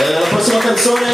Eh, la prossima canzone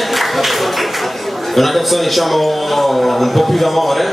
è una canzone diciamo un po' più d'amore,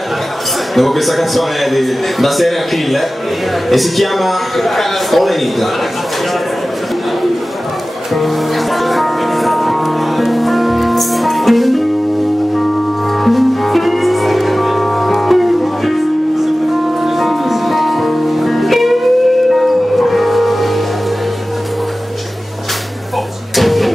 dopo questa canzone di, da serie Killer, e si chiama All I Need.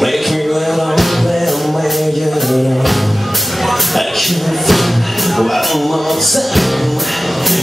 You I can't find one more time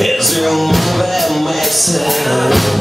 It's your move that